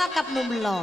มากับหนุ่มหล่อ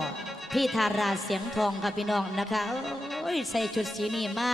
พี่ธาราเสียงทองค่ะพี่น้องนะคะโอ้ยใส่ชุดสีนี้มา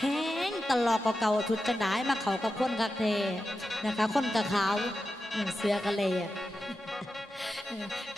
แห้งตลอกกว่าเก่าชุดจังไดมาเขากับคนคักเทนะคะ คนกะขาวเสื้อกะเลยอะ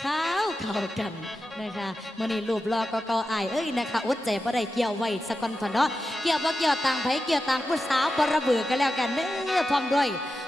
ขาวเข้ากันนะคะมื่อนี้รูปรอก็ก็อายเอ้ยนะคะอดใจบ่ได้เกี่ยวไว้สักคนพอเนาะเกี่ยวบ่เกี่ยวต่างไผเกี่ยวต่างผู้สาวบ่ระเบือกันแล้วกันเด้อพร้อมด้วย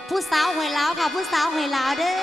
ผู้สาวหวยลาวค่ะ ผู้สาวหวยลาวเด้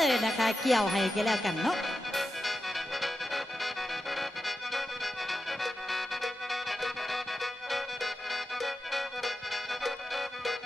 อนะคะ เกี่ยวให้กันแล้วกันเนาะ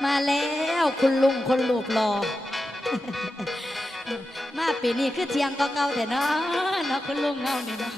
มาแล้วคุณลุงคนรูปรอ มาปีนี้คือเทียงก็เก่าแต่เนาะเนาะคุณลุงเงานี่เนาะ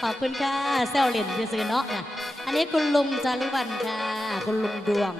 ขอบคุณค่ะเซลเลนซื้อเนาะนะอันนี้คุณลุงจารุวรรณค่ะ คุณลุงดวง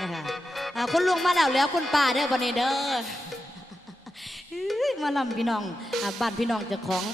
นะคะคุณลุงมาแล้วแล้วคุณป้าเด้อบันนี้เด้อเอ้ยมาลำพี่น้องอบ้านพี่น้องเจ้าของ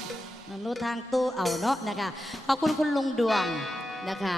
นู้ทางตู้เอาเนาะนะคะขอบคุณคุณลุงดวงนะคะ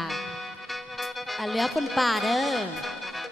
เหลือคุณป้าเด้อ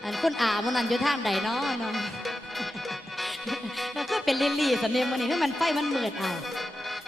อันคุณอามันนั่นอยู่ทางใดเนาะเนาะแล้วก็เป็นลิลี่สำเนียงมันนี่ให้มันไฟมันเมืดเอา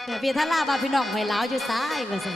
เดี๋ยวพี่ท่าลาบาพี่น้องหอยหลาวอยู่ซ้ายว่าสิ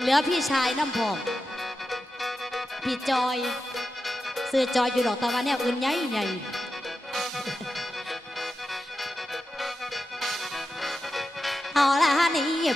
เหลือพี่ชายน้ำพองพี่จอย ซื้อจอยอยู่ดอกตะวันเนี่ยอื่นใหญ่ใหญ่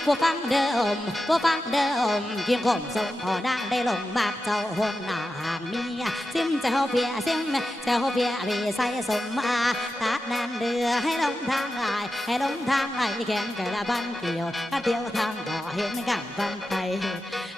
ผู้ฟังเดิมผู้ฟังเดิมเกียงคมสมพอนางได้ลงมากเจ้าหนนางเมียซิมเจ้าเพียซิมเจ้าเพียวีใส่สมมาตัดนันเดือให้ลงทางลายให้ลงทางไหลแขนกระบันเกี่ยวถ้าเดียวทางบ่เห็นกันฟันไป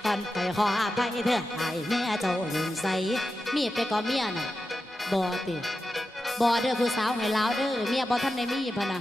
ฟันไปขอไปเถอะไอเมียเจ้าลืมใส่มีไปก็เมียน่ะบ่ติบ่เด้อผู้สาวให้ลาวเด้อเมียบ่ทันได้มีพะนะ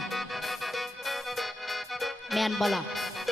แมนบ่ล่ะ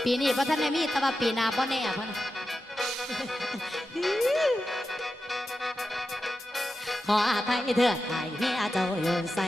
ปีนี้พระท่านไม่มีแต่ว่าปีหน้าพ่อแน่พ่อนะ ขออภัยเถิดไอ้เมียเจ้าโยนใส่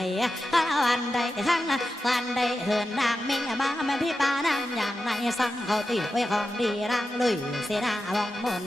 ข้าวันใดข้างวันใดเหินนางเมียมาแม่พี่ปานางอย่างในสั่งเขาตีไว้ของดีรังลุยเสนามองมน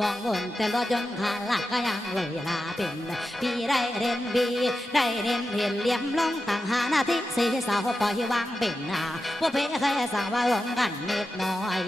มองมนแต่รถยนต์ขาหลักก็ยังเลยลาเป็นปีได้เรียนบีได้เรียนเห็นเหลี่ยมลงต่างหาหน้าที่สีสาวปล่อยวางเป็นหน้าพวกเพเคยสั่งว่าหลงกันนิดหน่อย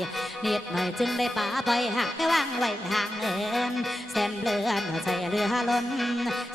นิดหน่อยจึงได้ป่าปล่อยหักได้วางไว้ห่างเอินแสนเลือนหัวใจเรือล้น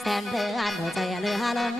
แสนเดือนหัวใจเรือล้น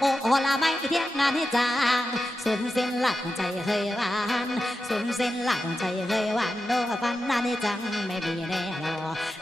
โอ้โอละไม่เที่ยงงานที่จางสุนสิ้นหลักใจเคยหวานสุนสิ้นหลักใจเคยหวานโน้ฟันนานี่จังไม่มีแน่รอ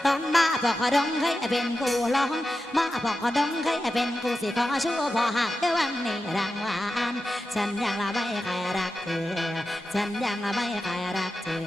ตอนมาบอกขอดงเคยเป็นกูร้องมาบอกขอดงเคยเป็นกูสิขอชั่วพอหักแต่วันนี้ดังวา ฉันยังละไม่ใครรักเธอ ฉันยังละไม่ใครรักเธอ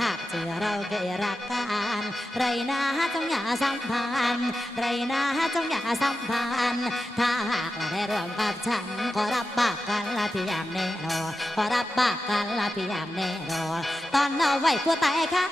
หากเจอเราเคยรักกันไรนะจงอย่าสัมพันธ์ไรนะจงอย่าสัมพันธ์ถ้าหากเราได้ร่วมกับฉันขอรับปากกันละพี่อย่างแน่นอนขอรับปากกันละพี่อย่างแน่นอนตอนเอาไว้ผู้ตายข้า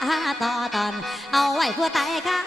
ต่อตอน เอาไว้ผู้ตายข้า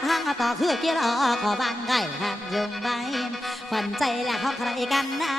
ต่อคือกี่รอขอบางไก่ข้างยุงใบขวัญใจและของใครกันนะ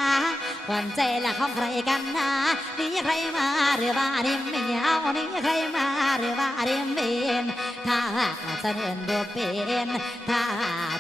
ขวัญใจละของใครกันนะนี่ใครมาหรือว่าริมไม่เอานี่ใครมาหรือว่าริมเบนถ้าจะเนินบ่เป็นถ้า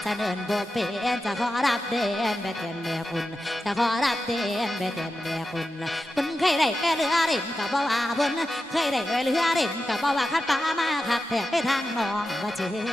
จะเนินบ่เป็นจะขอรับเด่นแบเตียนแม่คุณจะขอรับเด่นแบเตียนแม่คุณคุณเคยได้แค่เรือริมกับบ่าวาเพิ่นเคยได้เรือริมกับบ่าวาคัดปลามาขับแทกไปทางหนองว่าเจง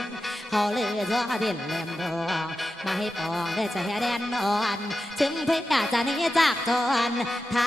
เขาเลยทั่วเด่นแหลมดอง มาให้ปองได้ใจแดนนอน ถึงเพี่อาจจะหนี้จากจรถ้า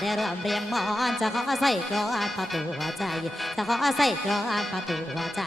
ได้ร่วมเรียงหมอนจะขอใส่กรอนประตูหัวใจ จะขอใส่กรอนประตูหัวใจ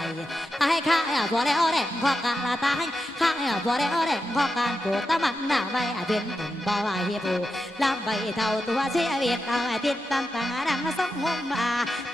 ตายข้าอย่าบัวแล้วแดงพอการละตายข้าอย่าบัวแล้วแดงพอการปวดตะมันหน้าใบเป็นตุ่มบ่ไหวปูลำใบเท่าตัวเสียเวียดเอาติดตามต่างดังสองหมมา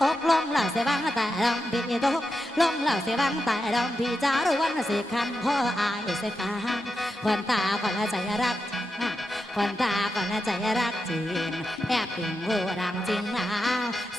ตกลงแล้วเสียบังแต่ดองพี่ตกลงแล้วเสียบังแต่ดองพี่จารุวันสิคันพ่ออายเสียฟั งวันตาก่อนใจรักควันตาก่อนใจรักจริงแอบปิ่งหูดังจริงนะ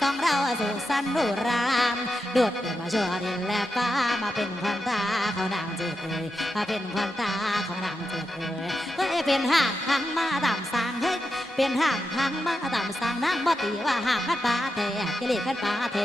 สองเราสุสันต์หูรามโดดเดินมาชัวดินและฟ้ามาเป็นควันตาของนางเจ็บเลยมาเป็นควันตาของนางเจ็บเลยเฮ้ยเป็นห่างห่างมาตามสางเฮ้ยเป็นห่างห่างมาตามสางนางบ่ตีว่าห่างพัดปลาเทกิเลสพัดปลาเท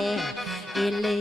อิลี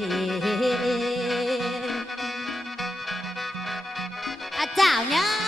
อาเจ้าเนี่ย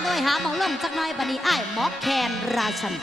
อ่านโดยหาหมองล่มจักหน้อยบันนี้อ้หมอแคนราชัน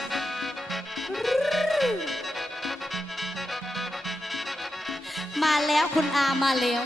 มาแล้วคุณอามาแล้ว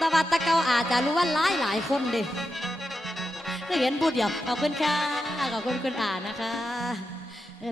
ตะวันตะเกาอาจจะรู้ว่าหลายหลายคนเดิก็เห็นพูดเดียวขอบคุณค่ะขอบคุณคุณอานะคะ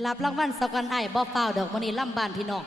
รับรางวัลสกันไอ้บ่เฝ้าดอกมันนี้ล่ำบานพี่น้อง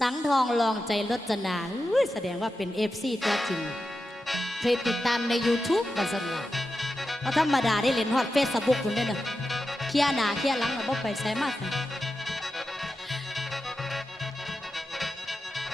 สังทองลองใจรจนาแสดงว่าเป็นเอฟซีตัวจริง เคยติดตามใน YouTube มาสนว่าเพราะธรรมดาได้เล่นฮอดเฟซบุ๊กคุณได้อนะเคลียร์หน้าเคลียร์หลังเราบ่ไปใส่มากนะ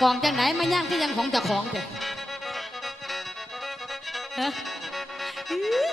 กองจังไหนมาย่างคือยังของเจ้าของเถอะฮะอื้อ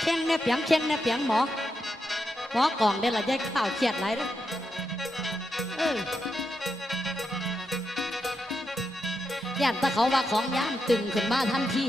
แข้งแนบเปียงแข้งแนบเปียงหมอหมอกองได้อละยายข้าวเครียดไรเด้อเออ ย่านตะเขาว่าของย่ามตึงขึ้นมาทันที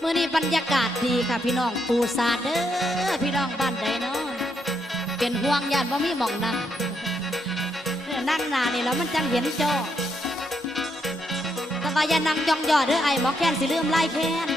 เมื่อนี้บรรยากาศดีค่ะพี่น้องปูซาเด้อพี่น้องบ้านใดเนาะเป็นห่วงยานว่ามีหมองนั่งเนี่ยนั่งนานี่แล้วมันจังเห็นจอแต่ว่าอย่านั่งยองยอดเด้อไอ้หมอแค้นสิลืมไล่แค้น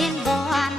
ยินบอน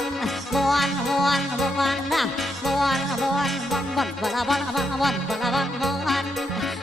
บอนบอนบอนนะบอนบอนบอนบอนบอนลบอนบอนบอนบอนลบอนบอน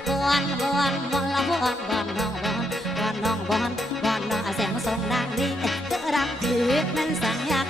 บอนบอนบอนลบอนบอนน้องบอนบอนน้องบอนบอนน้องแสงทรงดังนี้เกิดรังถือนั้นสั่งยัก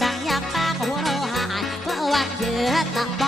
สั่งยักปากหัวโนหายเพราะว่าเยอะตั้งเพชรบ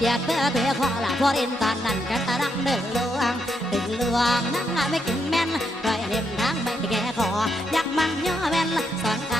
องเบ็ดอยากเตือเธอขอลาพอเรนตอนนั้นกันตะรังเดินลวงตึงลวงนั่งงานไม่กินแม่นรอยเลียมทางไม่แก่ขออยากมั่งย่อแม่นสอนกา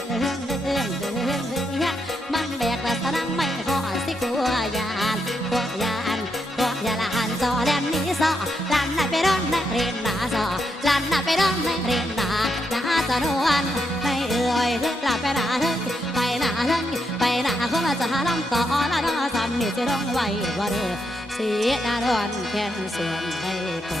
นนี่จะร้องไว้ว่าเด้อเสียดาดอนแค่นส่วนให้พอ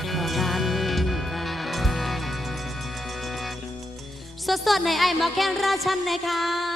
เท่านั้นสดๆในไอ้หมอแคนราชันนะคะ